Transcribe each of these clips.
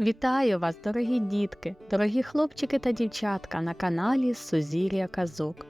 Вітаю вас, дорогі дітки, дорогі хлопчики та дівчатка на каналі Сузір'я Казок.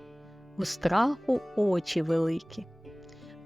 У страху очі великі.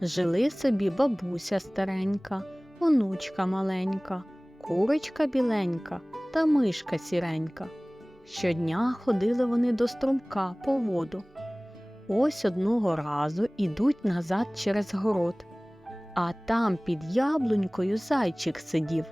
Жили собі бабуся старенька, онучка маленька, курочка біленька та мишка сіренька. Щодня ходили вони до струмка по воду. Ось одного разу ідуть назад через город, а там під яблунькою зайчик сидів.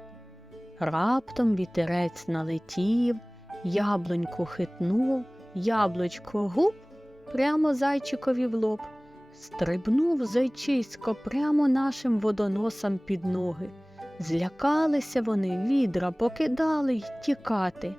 Раптом вітерець налетів, яблуньку хитнув, яблучко гуп прямо зайчикові в лоб. Стрибнув зайчисько прямо нашим водоносам під ноги. Злякалися вони, відра покидали й тікати.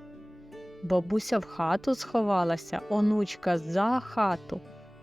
Бабуся в хату сховалася, онучка за хату,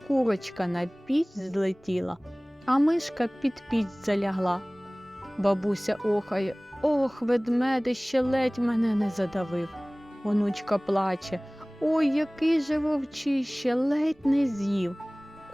курочка на піч злетіла, а мишка під піч залягла. Бабуся охає, Ох, ведмедище ледь мене не задавив. Онучка плаче. Ой, який же вовчище, ледь не з'їв.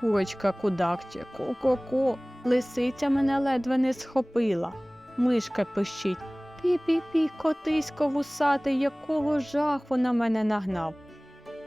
Курочка кудахче, ко-ко-ко, лисиця мене ледве не схопила. Мишка пищить. Пі-пі-пі, котисько вусатий, якого жаху на мене нагнав.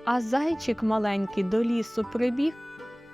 А зайчик маленький до лісу прибіг,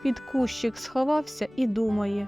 під кущик сховався і думає.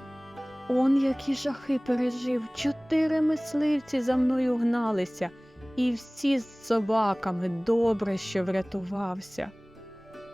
Он які жахи пережив. Чотири мисливці за мною гналися, і всі з собаками добре, що врятувався.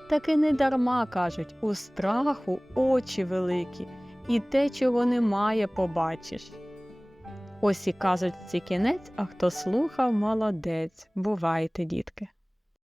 Таки не дарма кажуть, у страху очі великі, і те, чого немає, побачиш. Ось і кажуть ці кінець, а хто слухав, молодець. Бувайте, дітки.